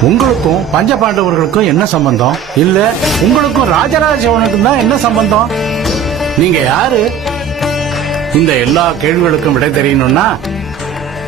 உங்களுக்கும் பஞ்ச பாண்டவர்களுக்கும் என்ன சம்பந்தம்? இல்ல உங்களுக்கும் ராஜராஜ சோழனுக்கும் தான் என்ன சம்பந்தம்? நீங்க யாரு? இந்த எல்லா கேள்விகளுக்கும் விடை தெரியணும்னா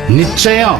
நிச்சயம்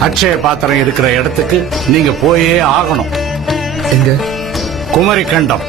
அக்ஷய பாத்திரம் இருக்கிற இடத்துக்கு நீங்க போயே ஆகணும். எங்க? குமரி கண்டம்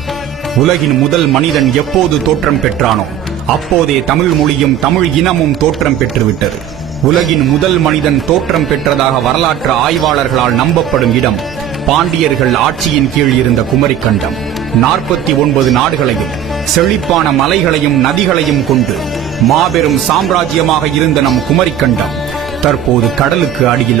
உலகின் முதல் மனிதன் எப்போது தோற்றம் பெற்றானோ அப்போதே தமிழ் மொழியும் தமிழ் இனமும் தோற்றம் பெற்றுவிட்டது. உலகின் முதல் மனிதன் தோற்றம் பெற்றதாக வரலாற்று ஆய்வாளர்களால் நம்பப்படும் இடம் பாண்டியர்கள் ஆட்சியின் கீழ் இருந்த குமரிக்கண்டம். நாற்பத்தி ஒன்பது நாடுகளையும் செழிப்பான மலைகளையும் நதிகளையும் கொண்டு மாபெரும் சாம்ராஜ்யமாக இருந்த நம் குமரிக்கண்டம் தற்போது கடலுக்கு அடியில்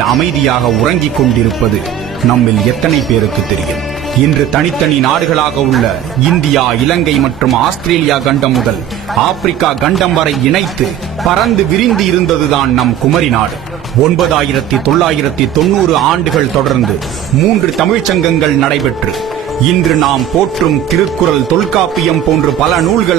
அமைதியாக உறங்கிக் கொண்டிருப்பது நம்மில் எத்தனை பேருக்கு தெரியும்? இன்று தனித்தனி நாடுகளாக உள்ள இந்தியா இலங்கை மற்றும் ஆஸ்திரேலியா கண்டம் முதல் ஆப்பிரிக்கா கண்டம் வரை இணைத்து பறந்து விரிந்து இருந்ததுதான் நம் குமரி நாடு. ஒன்பதாயிரத்தி தொள்ளாயிரத்தி தொண்ணூறு ஆண்டுகள் தொடர்ந்து மூன்று தமிழ்ச் சங்கங்கள் நடைபெற்று இன்று நாம் போற்றும் திருக்குறள் தொல்காப்பியம் போன்று பல நூல்கள்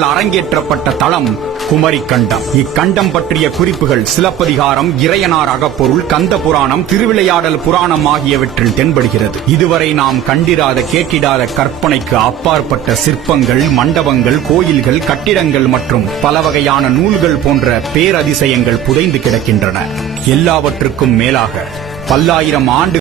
அரங்கேற்றப்பட்ட தளம் குமரிக்கண்டம். இக்கண்டம் பற்றிய குறிப்புகள் சிலப்பதிகாரம் இறையனார் அகப்பொருள் கந்த புராணம் திருவிளையாடல் புராணம் ஆகியவற்றில் தென்படுகிறது. இதுவரை நாம் கண்டிராத கேட்டிடாத கற்பனைக்கு அப்பாற்பட்ட சிற்பங்கள் மண்டபங்கள் கோயில்கள் கட்டிடங்கள் மற்றும் பல வகையான நூல்கள் போன்ற பேரதிசயங்கள் புதைந்து கிடக்கின்றன. எல்லாவற்றுக்கும் மேலாக பல்லாயிரம் ஆண்டு